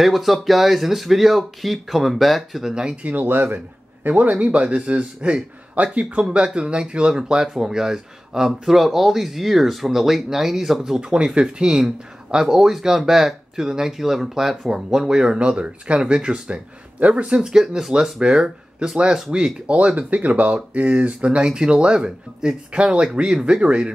Hey, what's up guys? In this video, keep coming back to the 1911. And what I mean by this is, hey, I keep coming back to the 1911 platform, guys. Um, throughout all these years, from the late 90s up until 2015, I've always gone back to the 1911 platform, one way or another. It's kind of interesting. Ever since getting this Les Baer, this last week, all I've been thinking about is the 1911. It's kind of like reinvigorated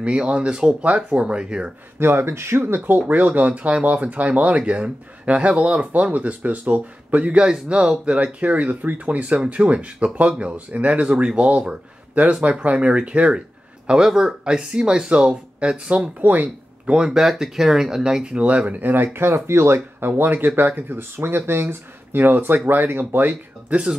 me on this whole platform right here. You know, I've been shooting the Colt Railgun time off and time on again, and I have a lot of fun with this pistol, but you guys know that I carry the 327 2-inch, the pug nose, and that is a revolver. That is my primary carry. However, I see myself at some point going back to carrying a 1911, and I kind of feel like I want to get back into the swing of things. You know, it's like riding a bike. This is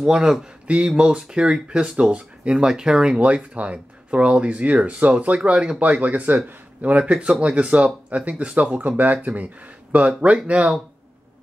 one of the most carried pistols in my carrying lifetime for all these years. So it's like riding a bike. Like I said, when I pick something like this up, I think this stuff will come back to me. But right now,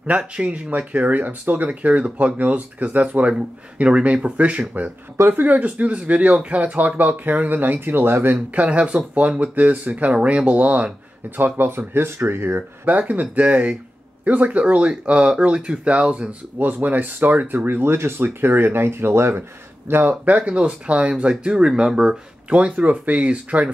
not changing my carry. I'm still going to carry the pug nose because that's what I'm, you know remain proficient with. But I figured I'd just do this video and kind of talk about carrying the 1911, kind of have some fun with this and kind of ramble on and talk about some history here. Back in the day, it was like the early uh, early 2000s was when I started to religiously carry a 1911. Now, back in those times, I do remember going through a phase trying to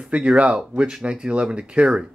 figure out which 1911 to carry.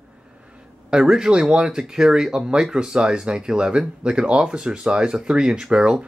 I originally wanted to carry a micro size 1911, like an officer size, a 3 inch barrel,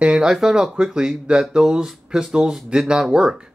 and I found out quickly that those pistols did not work.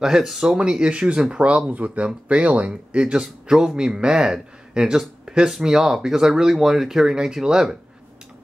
I had so many issues and problems with them failing, it just drove me mad, and it just pissed me off because I really wanted to carry 1911.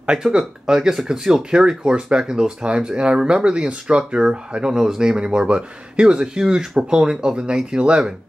I took a, I guess, a concealed carry course back in those times, and I remember the instructor, I don't know his name anymore, but he was a huge proponent of the 1911.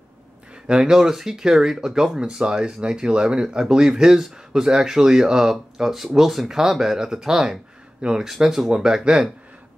And I noticed he carried a government size 1911. I believe his was actually uh, a Wilson Combat at the time, you know, an expensive one back then,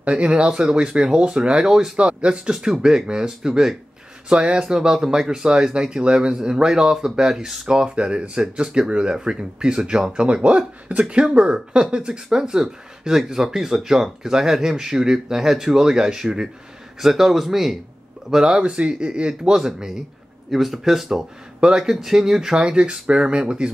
uh, in an outside the waistband holster. And I'd always thought, that's just too big, man, it's too big. So I asked him about the micro size 1911s, and right off the bat, he scoffed at it and said, just get rid of that freaking piece of junk. I'm like, what? It's a Kimber. it's expensive. He's like, it's a piece of junk. Because I had him shoot it, and I had two other guys shoot it, because I thought it was me. But obviously, it, it wasn't me. It was the pistol. But I continued trying to experiment with these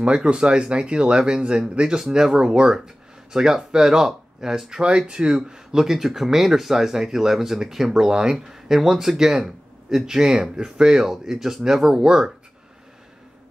micro-sized 1911s, and they just never worked. So I got fed up. And I tried to look into commander-sized 1911s in the Kimber line, and once again, it jammed. It failed. It just never worked.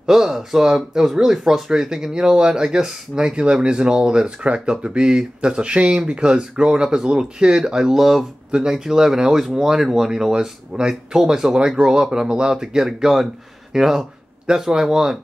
Ugh, so I, I, was really frustrated thinking, you know what, I guess 1911 isn't all that it's cracked up to be. That's a shame because growing up as a little kid, I love the 1911. I always wanted one, you know, as when I told myself when I grow up and I'm allowed to get a gun, you know, that's what I want.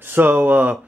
So, uh,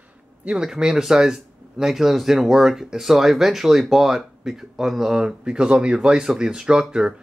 even the commander size 1911s didn't work. So I eventually bought, on the, because on the advice of the instructor,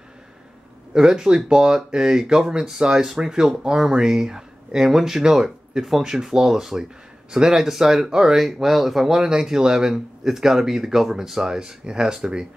eventually bought a government-sized Springfield Armory, and wouldn't you know it, it functioned flawlessly. So then I decided, all right, well, if I want a 1911, it's got to be the government size. It has to be.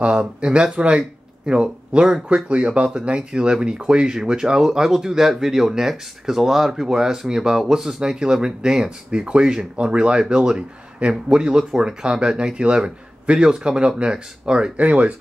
Um, and that's when I, you know, learned quickly about the 1911 equation, which I I will do that video next because a lot of people are asking me about what's this 1911 dance, the equation on reliability, and what do you look for in a combat 1911. Video's coming up next. All right, anyways,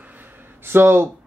so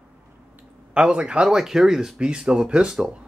I was like, how do I carry this beast of a pistol?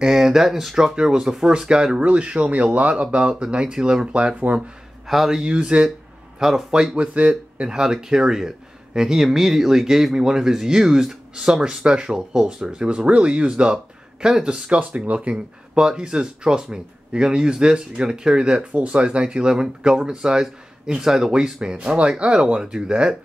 And that instructor was the first guy to really show me a lot about the 1911 platform, how to use it, how to fight with it, and how to carry it. And he immediately gave me one of his used summer special holsters. It was really used up, kind of disgusting looking, but he says, trust me, you're going to use this, you're going to carry that full-size 1911 government size inside the waistband. I'm like, I don't want to do that.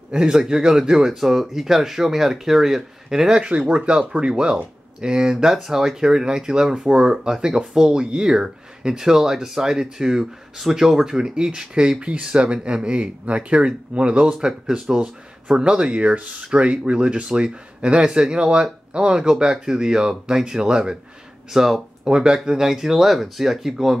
And he's like, you're going to do it. So he kind of showed me how to carry it. And it actually worked out pretty well. And that's how I carried a 1911 for, I think, a full year until I decided to switch over to an HK P7 M8. And I carried one of those type of pistols for another year straight religiously. And then I said, you know what? I want to go back to the uh, 1911. So I went back to the 1911. See, I keep going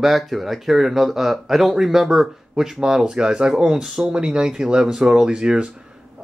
back to it. I carried another, uh, I don't remember which models, guys. I've owned so many 1911s throughout all these years.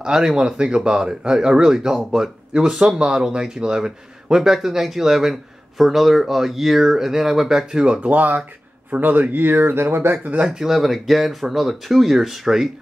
I didn't want to think about it. I, I, really don't, but it was some model 1911. Went back to the 1911 for another uh, year, and then I went back to a Glock for another year. Then I went back to the 1911 again for another two years straight.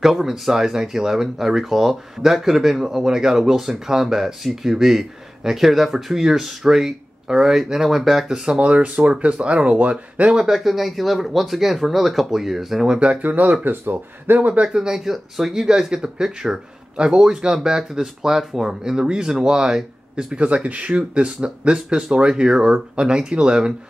Government size 1911, I recall. That could have been uh, when I got a Wilson Combat CQB. And I carried that for two years straight. All right. Then I went back to some other sort of pistol. I don't know what. Then I went back to the 1911 once again for another couple years. Then I went back to another pistol. Then I went back to the 19. So you guys get the picture. I've always gone back to this platform, and the reason why is because I could shoot this this pistol right here or a 1911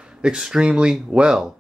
extremely well.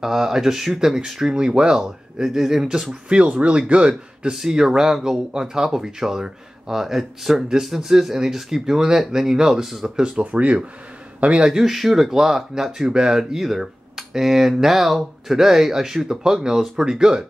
Uh, I just shoot them extremely well, it, it, it just feels really good to see your round go on top of each other uh, at certain distances, and they just keep doing that. Then you know this is the pistol for you. I mean, I do shoot a Glock not too bad either. And now, today, I shoot the pug nose pretty good.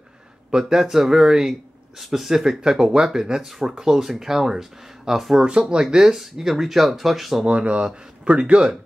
But that's a very specific type of weapon. That's for close encounters. Uh, for something like this, you can reach out and touch someone uh, pretty good.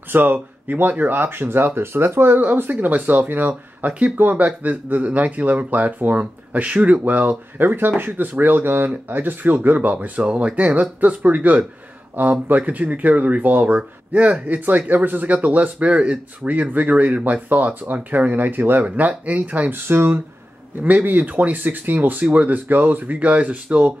So you want your options out there. So that's why I was thinking to myself, you know, I keep going back to the, the 1911 platform. I shoot it well. Every time I shoot this railgun, I just feel good about myself. I'm like, damn, that, that's pretty good. Um, but I continue to carry the revolver. Yeah, it's like ever since I got the Les Baer, it's reinvigorated my thoughts on carrying a 1911. Not anytime soon. Maybe in 2016 we'll see where this goes. If you guys are still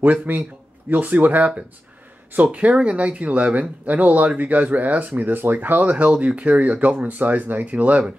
with me, you'll see what happens. So carrying a 1911, I know a lot of you guys were asking me this, like how the hell do you carry a government size 1911?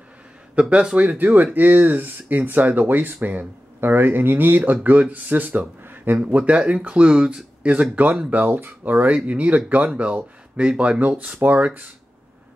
The best way to do it is inside the waistband, all right? And you need a good system. And what that includes is a gun belt, all right? You need a gun belt made by Milt Sparks,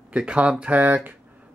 okay, Comp-Tac,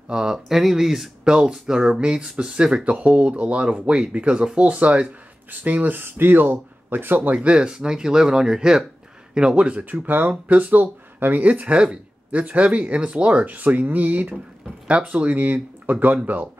uh, any of these belts that are made specific to hold a lot of weight because a full-size stainless steel, like something like this, 1911 on your hip, you know, what is it, two-pound pistol? I mean, it's heavy. It's heavy and it's large, so you need, absolutely need a gun belt.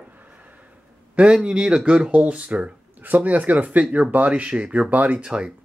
Then you need a good holster, something that's going to fit your body shape, your body type.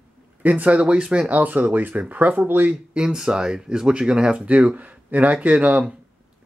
Inside the waistband, outside the waistband. Preferably inside is what you're going to have to do. And I can um,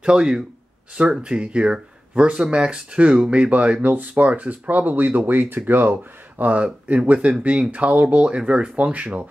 tell you, certainty here, Versa Max 2, made by Milt Sparks, is probably the way to go uh, in, within being tolerable and very functional.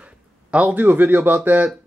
I'll do a video about that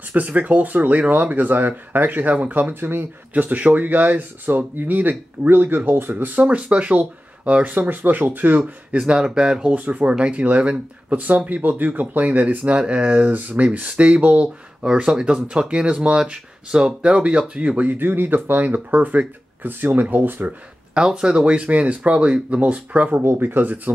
specific holster later on because I, I actually have one coming to me just to show you guys. So you need a really good holster. The Summer Special uh, Summer Special 2 is not a bad holster for a 1911, but some people do complain that it's not as maybe stable or something, it doesn't tuck in as much. So that'll be up to you, but you do need to find the perfect concealment holster. Outside the waistband is probably the most preferable because it's the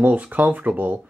most comfortable.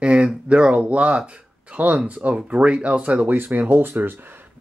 And there are a lot tons of great outside the waistband holsters,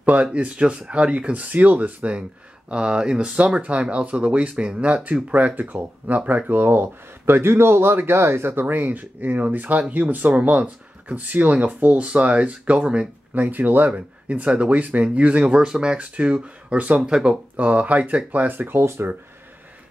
but it's just how do you conceal this thing uh, in the summertime outside the waistband? Not too practical, not practical at all. But I do know a lot of guys at the range, you know, in these hot and humid summer months, concealing a full-size government 1911 inside the waistband using a Versamax 2 or some type of uh, high-tech plastic holster.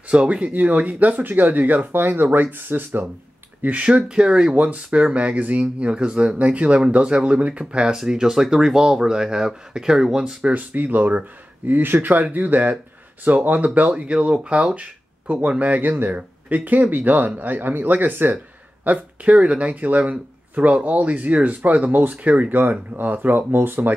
So we can, you know, that's what you got to do. You got to find the right system. You should carry one spare magazine, you know, because the 1911 does have a limited capacity, just like the revolver that I have. I carry one spare speed loader. You should try to do that. So on the belt, you get a little pouch, put one mag in there. It can be done. I, I mean, like I said, I've carried a 1911 throughout all these years. It's probably the most carried gun uh, throughout most of my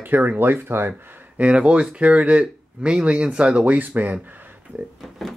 carrying lifetime. And I've always carried it mainly inside the waistband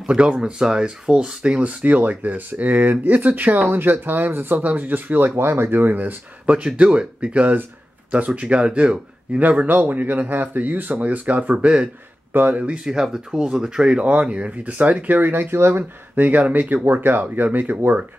a government size full stainless steel like this and it's a challenge at times and sometimes you just feel like why am I doing this but you do it because that's what you got to do you never know when you're going to have to use something like this God forbid but at least you have the tools of the trade on you and if you decide to carry 1911 then you got to make it work out you got to make it work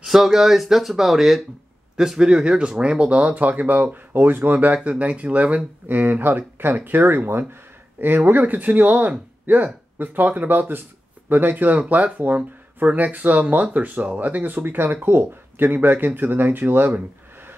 so guys that's about it this video here just rambled on talking about always going back to the 1911 and how to kind of carry one and we're going to continue on yeah was talking about this the 1911 platform for next uh, month or so. I think this will be kind of cool, getting back into the 1911.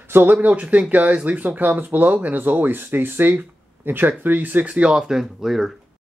So let me know what you think, guys. Leave some comments below. And as always, stay safe and check 360 often. Later.